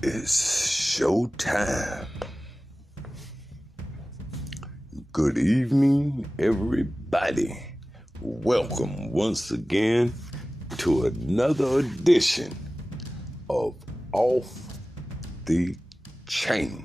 It's showtime. Good evening, everybody. Welcome once again to another edition of Off the Chain.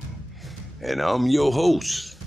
And I'm your host,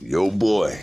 your boy,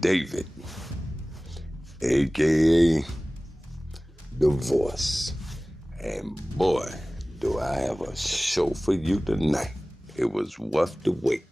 David, aka The Voice. And boy, do I have a show for you tonight. It was worth the wait.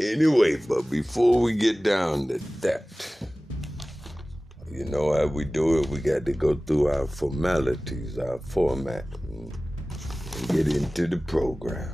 Anyway, but before we get down to that, you know how we do it, we got to go through our formalities, our format, and get into the program.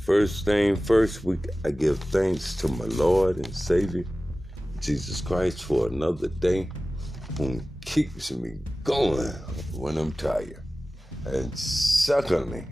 First thing first, we I give thanks to my Lord and Savior, Jesus Christ, for another day who keeps me going when I'm tired. And secondly,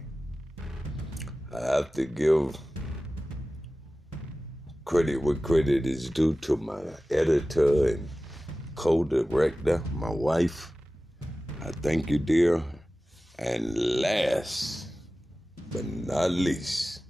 I have to give credit where credit is due to my editor and co-director, my wife. I thank you, dear. And last but not least,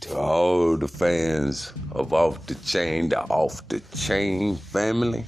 to all the fans of Off the Chain, the Off the Chain family,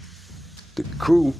the crew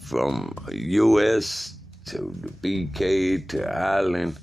from US to the BK to Ireland,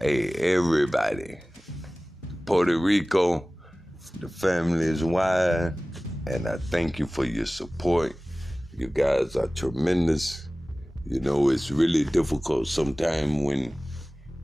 hey, everybody. Puerto Rico, the family is wide, and I thank you for your support. You guys are tremendous. You know, it's really difficult sometimes when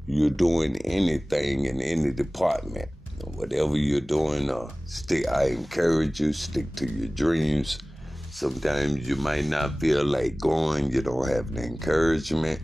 you're doing anything in any department. Whatever you're doing, uh, stick. I encourage you stick to your dreams. Sometimes you might not feel like going. You don't have the encouragement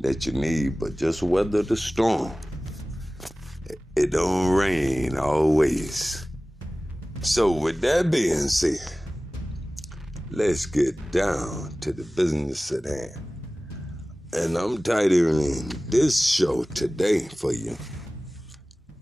that you need, but just weather the storm. It don't rain always. So, with that being said, let's get down to the business at hand. And I'm titling this show today for you.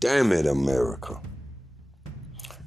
Damn it, America.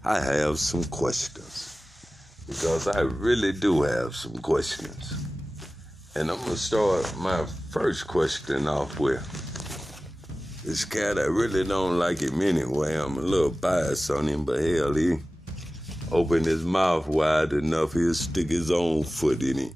I have some questions. Because I really do have some questions. And I'm to start my first question off with this cat, I really don't like him anyway. I'm a little biased on him, but hell, he opened his mouth wide enough, he'll stick his own foot in it.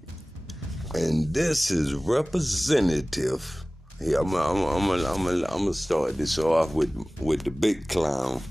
And this is representative. Yeah, I'm gonna start this off with with the big clown,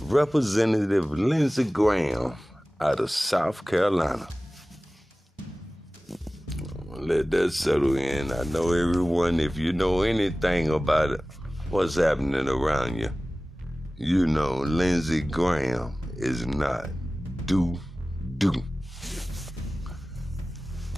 Representative Lindsey Graham out of South Carolina. Let that settle in. I know everyone. If you know anything about it, what's happening around you, you know Lindsey Graham is not do do.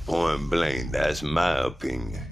Point blank, that's my opinion.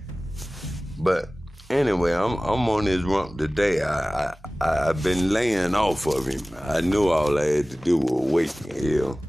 But anyway, I'm I'm on his rump today. I, I I've been laying off of him. I knew all I had to do was wait. He'll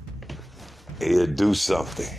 he'll do something,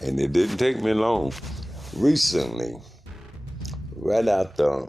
and it didn't take me long. Recently, right after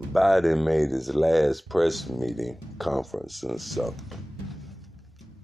Biden made his last press meeting conference and stuff,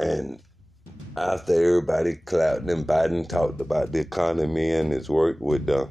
and after everybody clapped and Biden talked about the economy and his work with the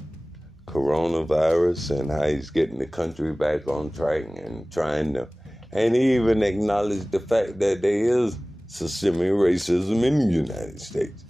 coronavirus and how he's getting the country back on track and trying to, and he even acknowledged the fact that there is systemic racism in the United States.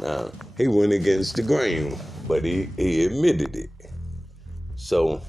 Now, he went against the grain, but he, he admitted it. So,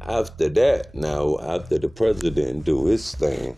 after that, now, after the president do his thing,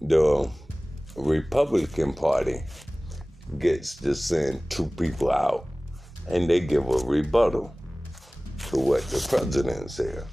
the Republican Party gets to send two people out and they give a rebuttal to what the president said.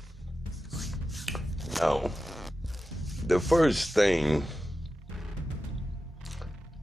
Now, the first thing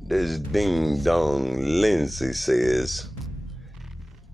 this ding dong Lindsey says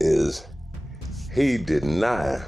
is he denied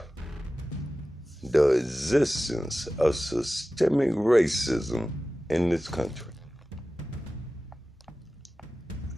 the existence of systemic racism in this country.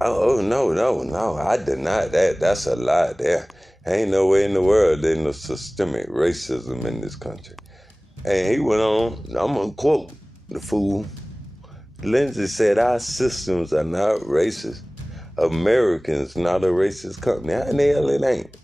Oh, no, no, no. I deny that. That's a lie there. Ain't no way in the world there's no systemic racism in this country. And he went on, I'm to quote the fool. Lindsey said, Our systems are not racist. Americans not a racist company. How in the hell it ain't?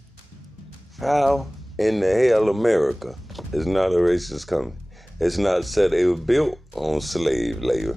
How in the hell America is not a racist company? It's not said it was built on slave labor.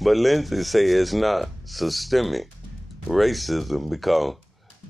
But Lindsey say it's not systemic racism because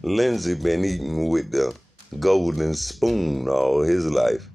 Lindsey been eating with the golden spoon all his life.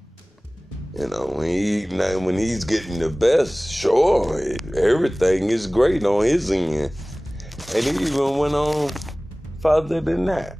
You know, when he when he's getting the best, sure, everything is great on his end. And he even went on further than that.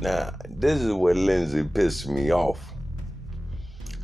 Now, this is what Lindsey pissed me off.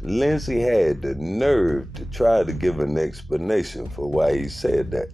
Lindsey had the nerve to try to give an explanation for why he said that.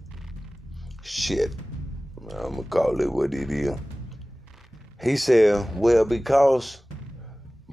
Shit. I'm gonna call it what it is. He said, well, because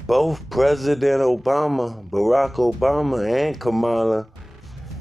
both President Obama, Barack Obama, and Kamala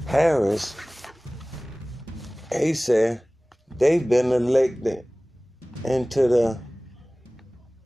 Harris, he said they've been elected into the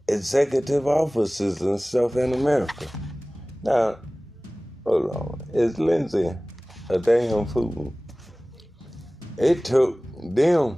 executive offices and stuff in America. Now, hold on, is Lindsey a damn fool? It took them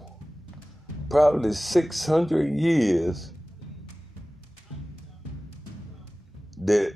probably 600 years that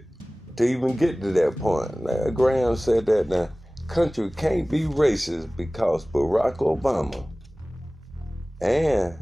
to even get to that point. Like Graham said that the country can't be racist because Barack Obama and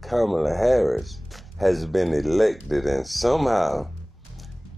Kamala Harris has been elected and somehow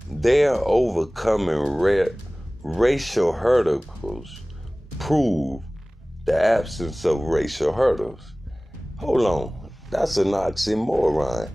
they're overcoming ra- racial hurdles prove the absence of racial hurdles. Hold on, that's an oxymoron.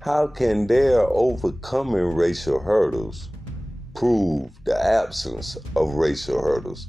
How can their overcoming racial hurdles prove the absence of racial hurdles?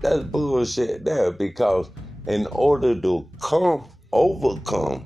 That's bullshit there because in order to come overcome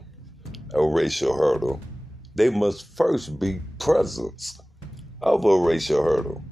a racial hurdle, they must first be presence of a racial hurdle.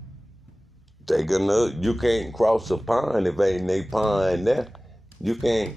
They gonna you can't cross a pond if ain't a pond there. You can't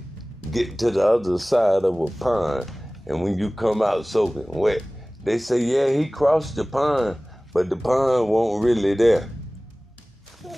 get to the other side of a pond. And when you come out soaking wet, they say, yeah, he crossed the pond, but the pond won't really there.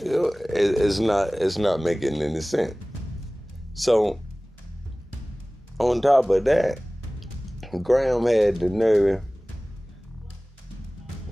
It's not it's not making any sense. So on top of that, Graham had the nerve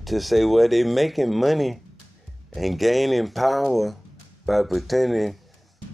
to say, well, they're making money and gaining power by pretending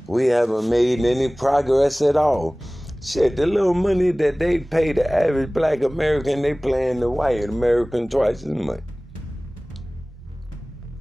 we haven't made any progress at all. Shit, the little money that they pay the average black American, they paying the white American twice as much.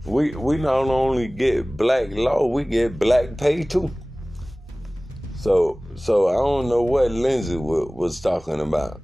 We we not only get black law, we get black pay too. So so I don't know what Lindsey was, was talking about.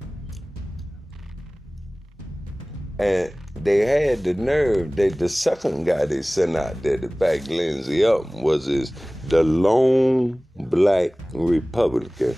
And they had the nerve that the second guy they sent out there to back Lindsey up was this the lone black Republican,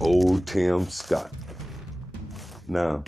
old Tim Scott. Now,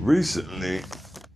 recently,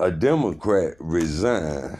a Democrat resigned,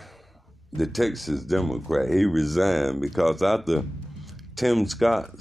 the Texas Democrat. He resigned because after Tim Scott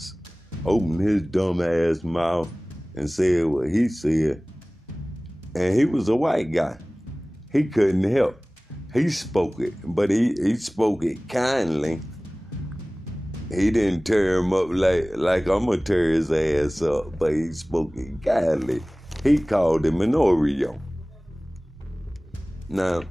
opened his dumb ass mouth and said what he said. And he was a white guy. He couldn't help. He spoke it, but he, he spoke it kindly. He didn't tear him up like like I'm gonna tear his ass up, but he spoke kindly. He called him an Oreo. Now,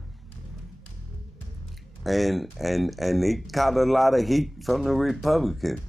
and and and he caught a lot of heat from the Republicans.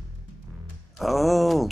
Oh,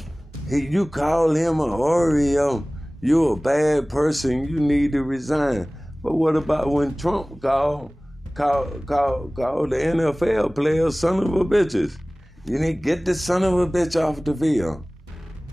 he, you call him an Oreo. You're a bad person. You need to resign. But what about when Trump called, called, called, called the NFL players son of a bitches? You need to get the son of a bitch off the field.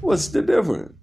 What's the difference?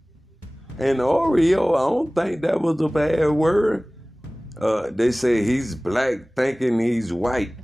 And Oreo, I don't think that was a bad word. Uh, they say he's black thinking he's white.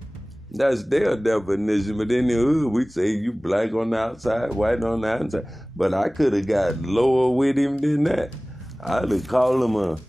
That's their definition. But in the hood, we say you black on the outside, white on the outside. But I could have got lower with him than that. I'd have called him a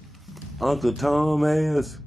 Uncle Tom ass.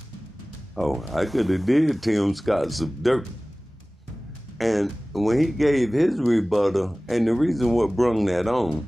Oh, I could have did Tim Scott some dirt. And when he gave his rebuttal, and the reason what brung that on,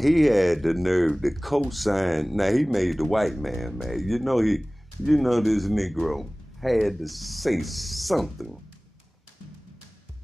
he had the nerve to co-sign. Now he made the white man mad. You know he, you know this Negro had to say something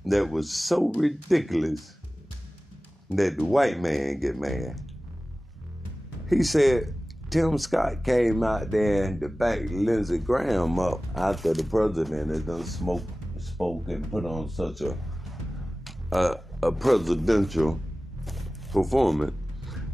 that was so ridiculous that the white man get mad. He said, Tim Scott came out there and to back Lindsey Graham up after the president had done smoke, spoke and put on such a, a, a presidential performance.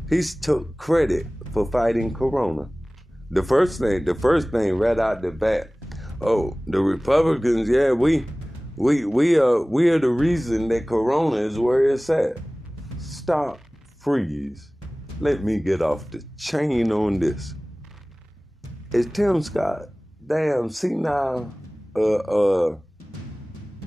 He took credit for fighting Corona. The first thing, the first thing right out the bat, oh, the Republicans, yeah, we we we are we are the reason that Corona is where it's at. Stop, freeze. Let me get off the chain on this. It's Tim Scott. Damn, see now, uh uh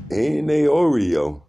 he ain't a Oreo.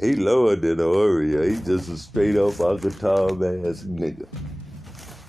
He lower than the Oreo. He just a straight up Arkansas ass nigga.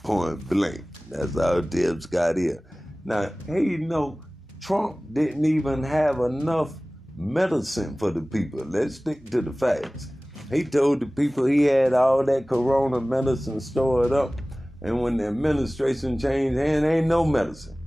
Point blank. That's how Tim got here. Now, he know Trump didn't even have enough medicine for the people. Let's stick to the facts. He told the people he had all that corona medicine stored up, and when the administration changed hands, ain't no medicine.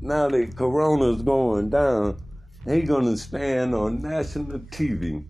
Now that corona's going down, he gonna stand on national TV.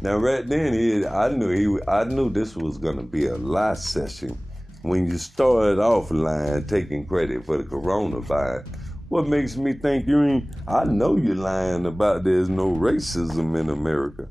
Now right then, he, I knew he, I knew this was gonna be a lie session. When you started off lying, taking credit for the coronavirus, what makes me think you ain't? I know you're lying about there's no racism in America.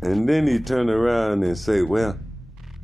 And then he turned around and say, well,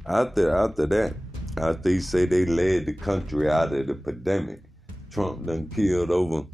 after after that, after he say they led the country out of the pandemic, Trump done killed over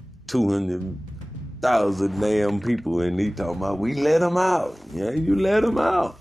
200,000 damn people, and he talking about we let them out. Yeah, you let them out.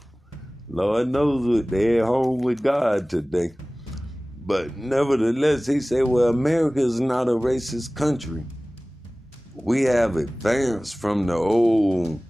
Lord knows what they at home with God today. But nevertheless, he said, well, America is not a racist country. We have advanced from the old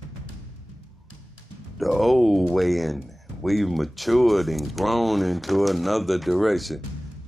the old way and we've matured and grown into another direction.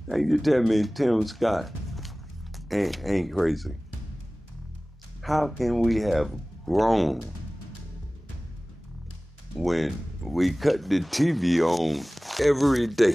Now you tell me Tim Scott ain't, ain't crazy. How can we have grown when we cut the TV on every day?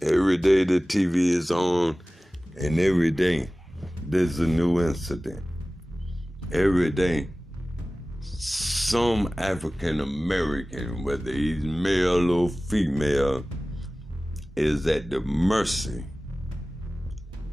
Every day the TV is on, and every day there's a new incident. Every day, some African American, whether he's male or female, is at the mercy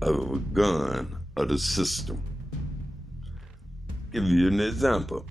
of a gun of the system. Give you an example.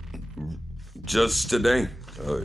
Just today, uh,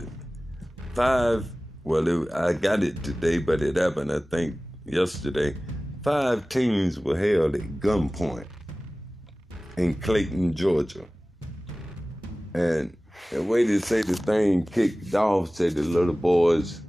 five well, it, I got it today, but it happened, I think, yesterday. Five teens were held at gunpoint in Clayton, Georgia. And the way they say the thing kicked off, said the little boys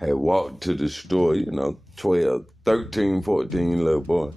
had walked to the store, you know, 12, 13, 14 little boys.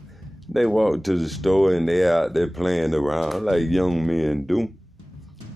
They walk to the store and they out there playing around like young men do,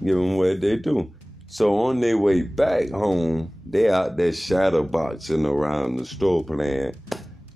giving what they do. So on their way back home, they out there shadow boxing around the store playing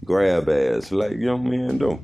grab ass like young men do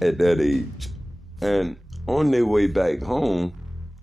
at that age. And on their way back home,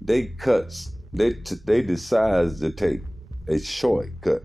they cuts they t- they decides to take a shortcut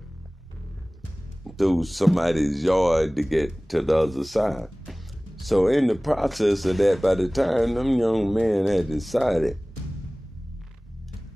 through somebody's yard to get to the other side. So in the process of that, by the time them young men had decided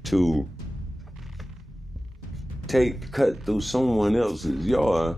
to take cut through someone else's yard,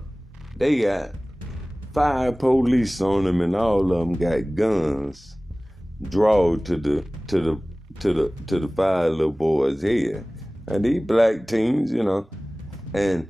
they got five police on them, and all of them got guns drawn to the to the to the to the five little boys' here, And these black teens, you know, and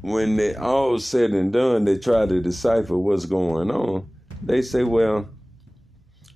when they all said and done, they try to decipher what's going on. They say, well,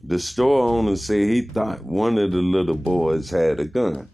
the store owner said he thought one of the little boys had a gun.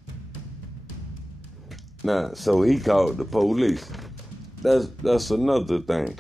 Now, so he called the police. That's that's another thing.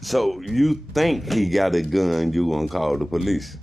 So you think he got a gun, you gonna call the police.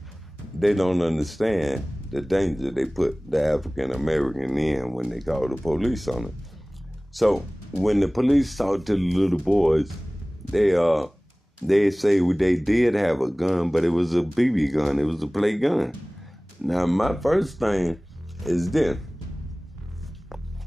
They don't understand the danger they put the African American in when they call the police on it. So when the police talk to the little boys, they uh they say they did have a gun, but it was a BB gun. It was a play gun. Now my first thing is this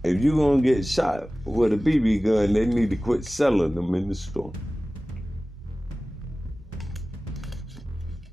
if you're gonna get shot with a BB gun, they need to quit selling them in the store.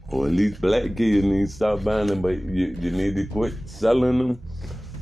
Or at least black kids need to stop buying them, but you, you need to quit selling them.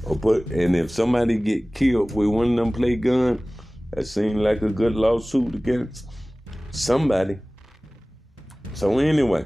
Or put and if somebody get killed with one of them play gun, that seems like a good lawsuit against somebody. So anyway,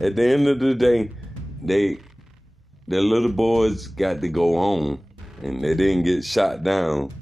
at the end of the day, they the little boys got to go home and they didn't get shot down.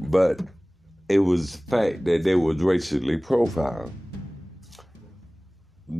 But it was fact that they was racially profiled.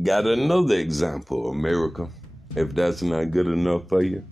Got another example, America. If that's not good enough for you,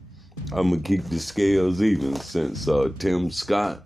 I'm gonna keep the scales even since uh, Tim Scott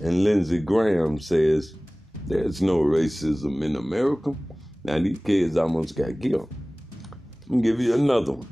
and Lindsey Graham says there's no racism in America. Now these kids almost got killed. I'm give you another one.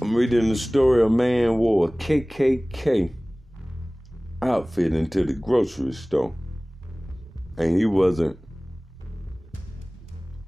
I'm reading the story a man wore a KKK outfit into the grocery store, and he wasn't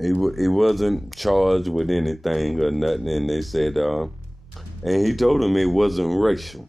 he he wasn't charged with anything or nothing. And they said, uh, and he told him it wasn't racial.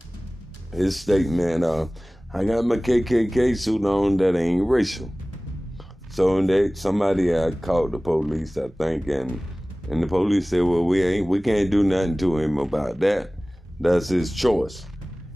His statement, uh, I got my KKK suit on that ain't racial. So they somebody had called the police, I think, and and the police said, well, we ain't we can't do nothing to him about that. That's his choice.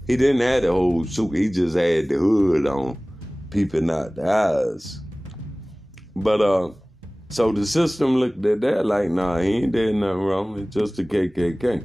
He didn't have the whole suit. He just had the hood on, peeping out the eyes. But uh, so the system looked at that like, nah, he ain't did nothing wrong. It's just the KKK.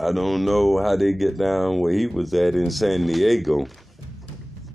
I don't know how they get down where he was at in San Diego,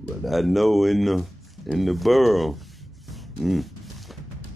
but I know in the in the borough, mm,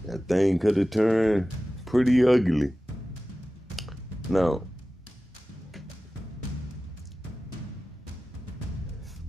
that thing could have turned pretty ugly. Now,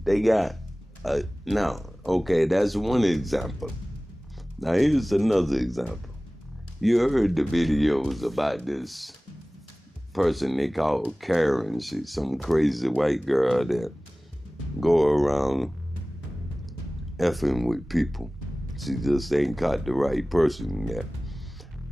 they got a now. Okay, that's one example. Now here's another example. You heard the videos about this person they call Karen. She's some crazy white girl that go around effing with people. She just ain't caught the right person yet.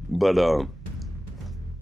But um,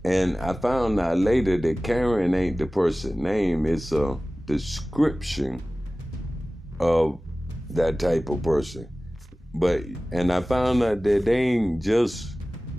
and I found out later that Karen ain't the person name. It's a description of that type of person. But and I found out that they ain't just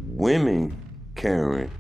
women Karen,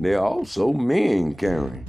they're also men Karen.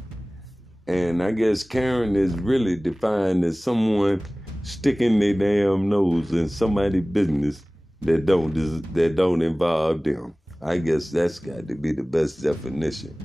And I guess Karen is really defined as someone sticking their damn nose in somebody's business that don't that don't involve them. I guess that's got to be the best definition.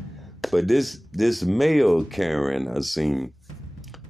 But this this male Karen I seen,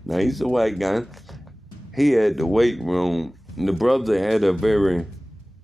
now he's a white guy. He had the weight room. The brother had a very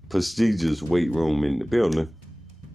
prestigious weight room in the building,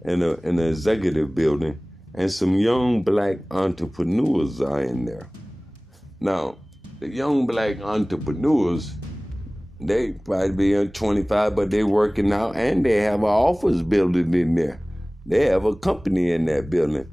and a, an executive building, and some young black entrepreneurs are in there. Now, the young black entrepreneurs, they probably be 25, but they working out, and they have an office building in there. They have a company in that building.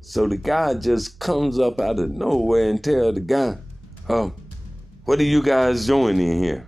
So the guy just comes up out of nowhere and tell the guy, "Oh, what are you guys doing in here?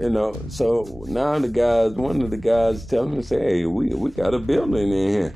You know, so now the guys, one of the guys telling me, say, hey, we, we got a building in here.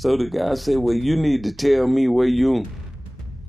So the guy said, well, you need to tell me where you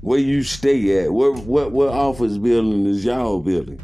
where you stay at. Where what what office building is y'all building?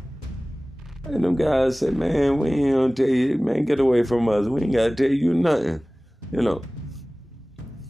And them guys said, man, we ain't gonna tell you, man, get away from us. We ain't gotta tell you nothing. You know.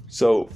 So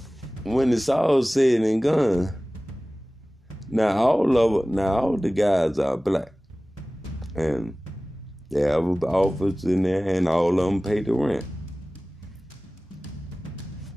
when it's all said and done, now all of now all the guys are black, and they have an office in there, and all of them pay the rent.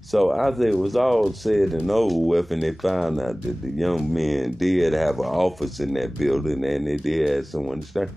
So after it was all said and over with, and they found out that the young men did have an office in that building, and they did have someone to stay.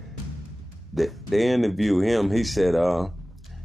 They, they interviewed him. He said, "Uh,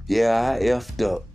yeah, I effed up."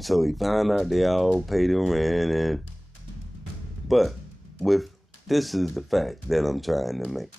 So he found out they all paid the rent, and but with this is the fact that I'm trying to make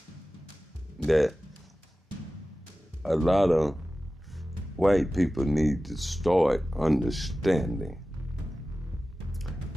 that a lot of white people need to start understanding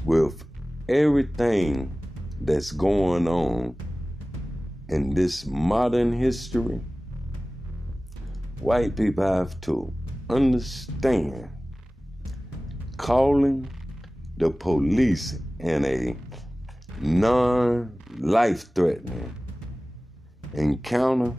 with everything that's going on in this modern history. White people have to understand calling the police in a non life threatening encounter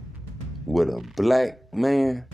with a black man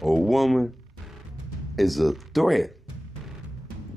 or woman is a threat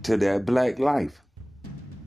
to that black life.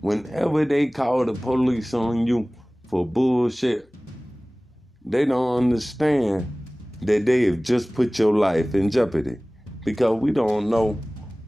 Whenever they call the police on you for bullshit, they don't understand that they have just put your life in jeopardy because we don't know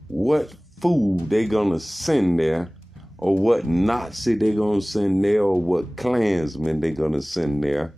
what food they gonna send there or what Nazi they gonna send there or what Klansman they gonna send there.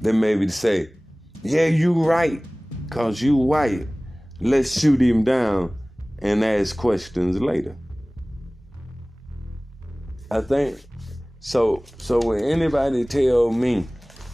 Then maybe say, yeah, you right, cause you white. Let's shoot him down and ask questions later. I think so so when anybody tell me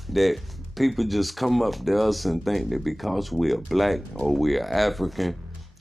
that people just come up to us and think that because we're black or we're African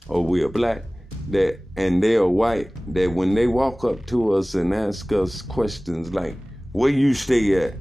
or we're black that and they're white that when they walk up to us and ask us questions like where you stay at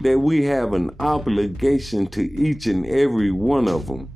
that we have an obligation to each and every one of them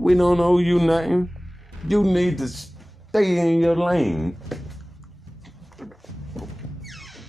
we don't owe you nothing you need to stay in your lane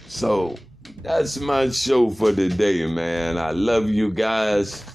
so that's my show for today, man. I love you guys.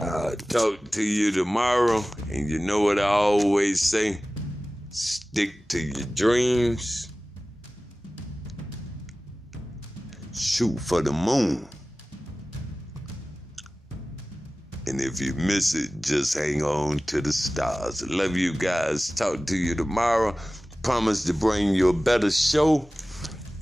I'll talk to you tomorrow. And you know what I always say stick to your dreams, shoot for the moon. And if you miss it, just hang on to the stars. Love you guys. Talk to you tomorrow. Promise to bring you a better show.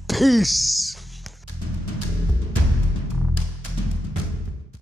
Peace.